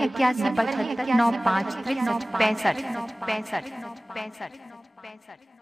इक्यासी पचहत्तर नौ पाँच तिरसठ पैंसठ पैंसठ पैंसठ पैंसठ